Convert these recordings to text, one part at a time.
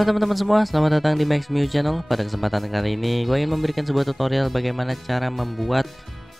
Halo teman-teman semua, selamat datang di Max Mew Channel. Pada kesempatan kali ini, gue ingin memberikan sebuah tutorial bagaimana cara membuat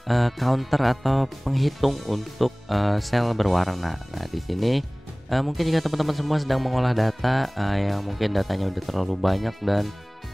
uh, counter atau penghitung untuk uh, sel berwarna. Nah, di sini uh, mungkin jika teman-teman semua sedang mengolah data uh, yang mungkin datanya udah terlalu banyak dan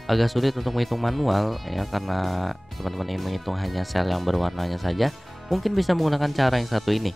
agak sulit untuk menghitung manual ya karena teman-teman ingin menghitung hanya sel yang berwarnanya saja, mungkin bisa menggunakan cara yang satu ini.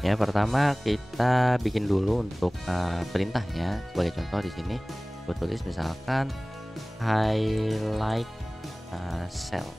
Ya, pertama kita bikin dulu untuk uh, perintahnya. Sebagai contoh di sini gue tulis misalkan highlight uh, cell.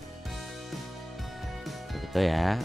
Begitu ya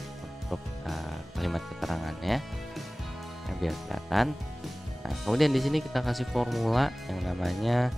untuk uh, kalimat keterangannya ya, biar kelihatan. Nah kemudian di sini kita kasih formula yang namanya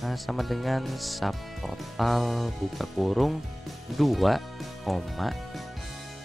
uh, sama dengan subtotal buka kurung 2 koma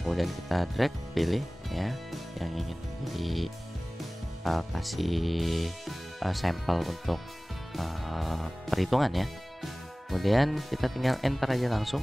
kemudian kita drag pilih ya yang ingin di uh, kasih uh, sampel untuk uh, perhitungan ya. Kemudian kita tinggal enter aja langsung.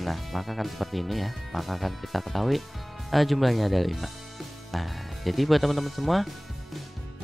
Nah maka akan seperti ini ya. Maka akan kita ketahui uh, jumlahnya ada 5 nah jadi buat teman-teman semua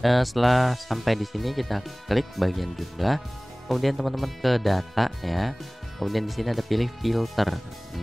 uh, setelah sampai di sini kita klik bagian jumlah. Kemudian teman-teman ke data ya. Kemudian di sini ada pilih filter.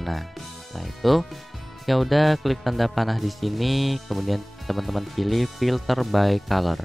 Nah setelah itu ya udah klik tanda panah di sini. Kemudian teman-teman pilih filter by color.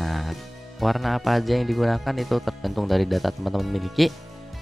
Nah warna apa aja yang digunakan itu tergantung dari data teman-teman miliki.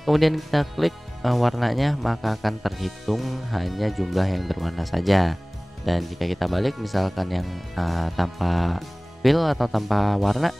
Kemudian kita klik uh, warnanya maka akan terhitung hanya jumlah yang berwarna saja. Dan jika kita balik misalkan yang uh, tanpa fill atau tanpa warna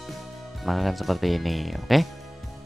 maka akan seperti ini oke? Okay?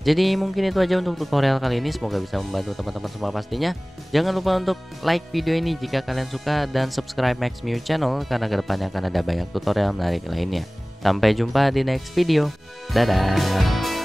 Jadi mungkin itu aja untuk tutorial kali ini. Semoga bisa membantu teman-teman semua pastinya. Jangan lupa untuk like video ini jika kalian suka Dan subscribe Max Mew Channel Karena ke depannya akan ada banyak tutorial menarik lainnya Sampai jumpa di next video. Dadah.